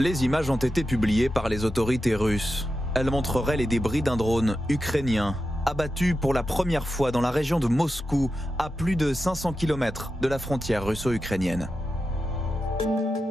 Les images ont été publiées par les autorités russes. Elles montreraient les débris d'un drone ukrainien abattu pour la première fois dans la région de Moscou, à plus de 500 km de la frontière russo-ukrainienne.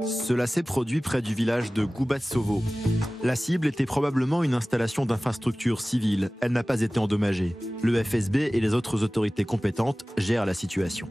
Cela s'est produit près du village de Goubatsovo. La cible était probablement une installation d'infrastructures civiles. Elle n'a pas été endommagée. Le FSB et les autres autorités compétentes gèrent la situation.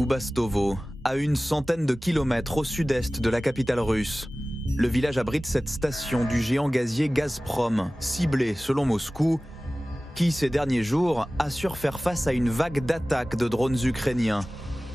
Goubastovo, à une centaine de kilomètres au sud-est de la capitale russe. Le village abrite cette station du géant gazier Gazprom, ciblée selon Moscou, qui ces derniers jours assure faire face à une vague d'attaques de drones ukrainiens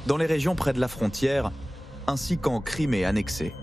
dans les régions près de la frontière, ainsi qu'en Crimée annexée.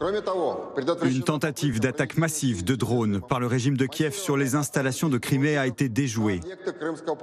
Une tentative d'attaque massive de drones par le régime de Kiev sur les installations de Crimée a été déjouée.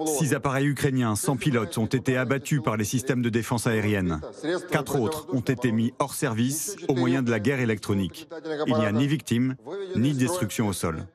Six appareils ukrainiens sans pilote ont été abattus par les systèmes de défense aérienne. Quatre autres ont été mis hors service au moyen de la guerre électronique. Il n'y a ni victimes, ni destruction au sol.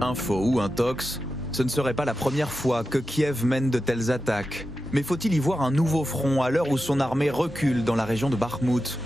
Info ou intox, ce ne serait pas la première fois que Kiev mène de telles attaques. Mais faut-il y voir un nouveau front à l'heure où son armée recule dans la région de Bakhmut?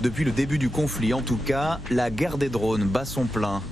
Depuis le début du conflit, en tout cas, la guerre des drones bat son plein.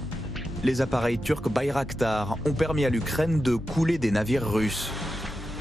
Les appareils turcs Bayraktar ont permis à l'Ukraine de couler des navires russes.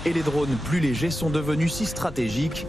Et les drones plus légers sont devenus si stratégiques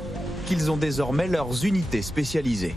qu'ils ont désormais leurs unités spécialisées.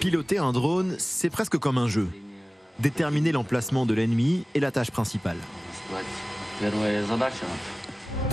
Piloter un drone, c'est presque comme un jeu. Déterminer l'emplacement de l'ennemi est la tâche principale.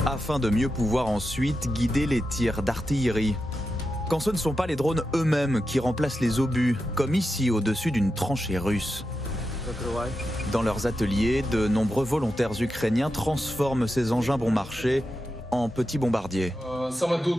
Afin de mieux pouvoir ensuite guider les tirs d'artillerie quand ce ne sont pas les drones eux-mêmes qui remplacent les obus, comme ici au-dessus d'une tranchée russe. Dans leurs ateliers, de nombreux volontaires ukrainiens transforment ces engins bon marché en petits bombardiers.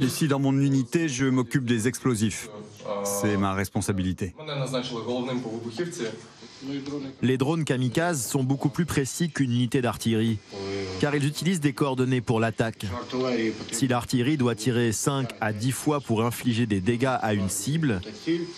Ici, dans mon unité, je m'occupe des explosifs. C'est ma responsabilité. Les drones kamikazes sont beaucoup plus précis qu'une unité d'artillerie, car ils utilisent des coordonnées pour l'attaque. Si l'artillerie doit tirer 5 à 10 fois pour infliger des dégâts à une cible,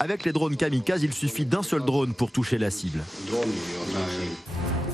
avec les drones kamikazes, il suffit d'un seul drone pour toucher la cible.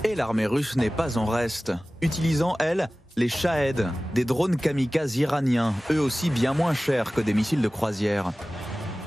Et l'armée russe n'est pas en reste, utilisant, elle, les Shahed, des drones kamikazes iraniens, eux aussi bien moins chers que des missiles de croisière.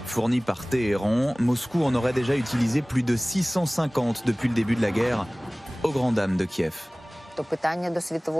Fournis par Téhéran, Moscou en aurait déjà utilisé plus de 650 depuis le début de la guerre, aux grandes dames de Kiev.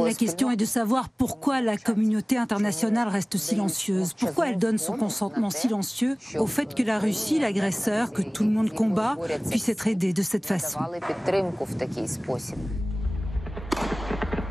La question est de savoir pourquoi la communauté internationale reste silencieuse, pourquoi elle donne son consentement silencieux au fait que la Russie, l'agresseur, que tout le monde combat, puisse être aidé de cette façon.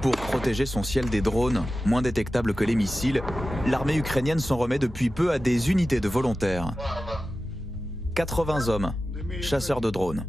Pour protéger son ciel des drones, moins détectables que les missiles, l'armée ukrainienne s'en remet depuis peu à des unités de volontaires. 80 hommes, chasseurs de drones.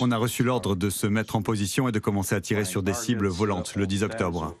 On a reçu l'ordre de se mettre en position et de commencer à tirer sur des cibles volantes le 10 octobre.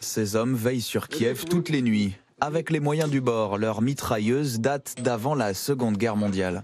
Ces hommes veillent sur Kiev toutes les nuits. Avec les moyens du bord, leurs mitrailleuses datent d'avant la Seconde Guerre mondiale.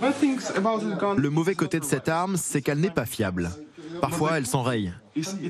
Le mauvais côté de cette arme, c'est qu'elle n'est pas fiable. Parfois, elle s'enraye.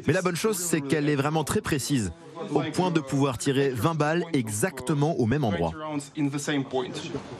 Mais la bonne chose, c'est qu'elle est vraiment très précise, au point de pouvoir tirer 20 balles exactement au même endroit.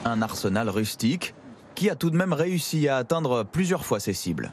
Un arsenal rustique qui a tout de même réussi à atteindre plusieurs fois ses cibles.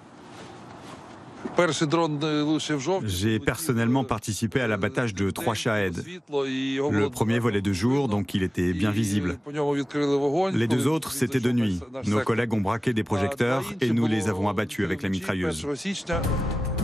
J'ai personnellement participé à l'abattage de trois Shahed. Le premier volait de jour, donc il était bien visible. Les deux autres, c'était de nuit. Nos collègues ont braqué des projecteurs et nous les avons abattus avec la mitrailleuse.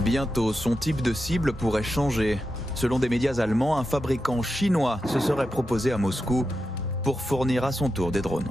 Bientôt, son type de cible pourrait changer. Selon des médias allemands, un fabricant chinois se serait proposé à Moscou pour fournir à son tour des drones.